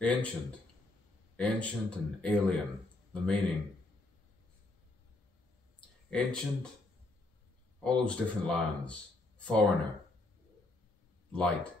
Ancient, ancient and alien, the meaning. Ancient, all those different lands, foreigner, light.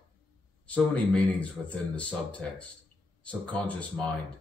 So many meanings within the subtext, subconscious mind.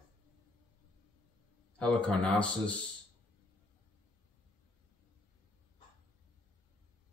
Halicarnassus,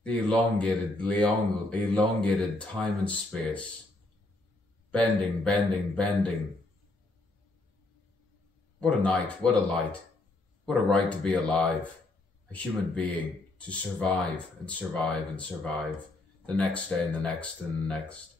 the elongated, elongated time and space, bending, bending, bending. What a night, what a light, what a right to be alive, a human being, to survive and survive and survive, the next day and the next and the next.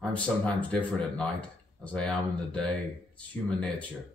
I'm sometimes different at night as I am in the day. It's human nature.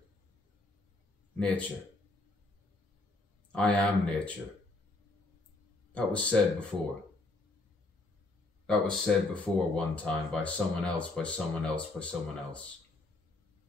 Nature. I am nature. That was said before. That was said before one time by someone else, by someone else, by someone else.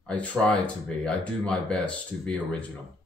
I try to be, I do my best to be original.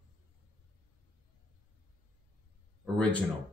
Original.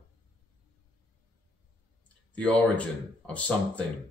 The origin of something.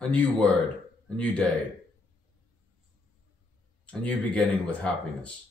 A new word, a new day, a new beginning with happiness.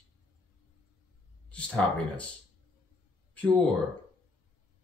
Just happiness. Pure,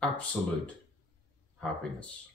absolute happiness.